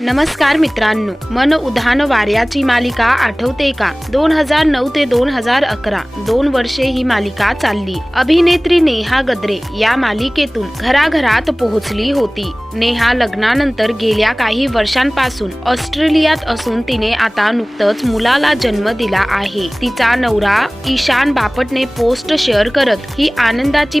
नमस्कार मित्रांनो मन उधान वाऱ्याची मालिका आठवते का? दोन हजार नऊ ते दोन हजार अकरा दोन वर्षे ही मालिका चालली. अभिनेत्री नेहा गद्रे या मालिकेतून घराघरात पोहोचली होती. नेहा लग्नानंतर गेल्या काही वर्षांपासून ऑस्ट्रेलियात असून तिने आता नुकतंच मुलाला जन्म दिला आहे. तिचा नवरा ईशान बापटने पोस्ट शेअर करत ही आनंदाची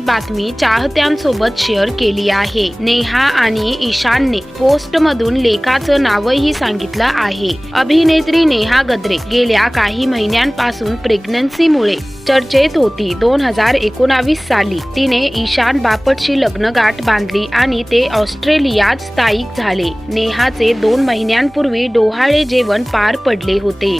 बातमी चाहत्यांसोबत शेअर केली आहे. नेहा आणि ईशानने पोस्ट मधून लेखाचं नावही सांगितलं आहे. अभिनेत्री नेहा गद्रे गेल्या काही महिन्यांपासून प्रेग्नन्सीमुळे चर्चेत होती दोन हजार एकोणावीस साली. तिने ईशान बापटशी लग्नगाठ बांधली आणि ते ऑस्ट्रेलियात स्थायिक झाले. नेहाचे दोन महिन्यांपूर्वी डोहाळे जेवण पार पडले होते.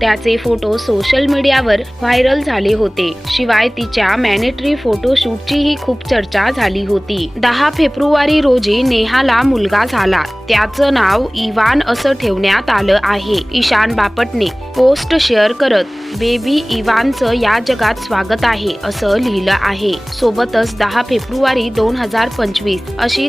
त्याचे फोटो सोशल मीडियावर व्हायरल झाले होते. शिवाय तिच्या मॅनेटरी फोटोशूटचीही खूप चर्चा झाली होती. दहा फेब्रुवारी रोजी नेहाला मुलगा झाला. त्याचं नाव इवान असं ठेवण्यात आलं आहे. ईशान बापटने पोस्ट शेअर करत बेबी इवानचं या जगात स्वागत आहे असं लिहिलं आहे. सोबतच दहा फेब्रुवारी दोन हजार पंचवीस अशी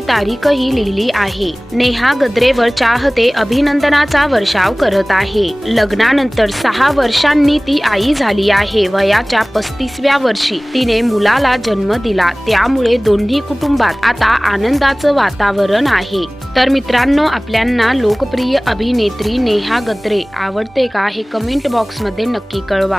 तारीखही लिहिली आहे. नेहा गद्रेवर चाहते अभिनंदनाचा वर्षाव करत आहे. लग्नानंतर सहा वर्षांनी ती आई झाली आहे. वयाच्या पस्तीसव्या वर्षी तिने मुलाला जन्म दिला. त्यामुळे दोन्ही कुटुंबात आता आनंदाचं वातावरण आहे. तर मित्रांनो आपल्यांना लोकप्रिय अभिनेत्री नेहा गद्रे आवडते का हे कमेंट बॉक्समध्ये नक्की कळवा.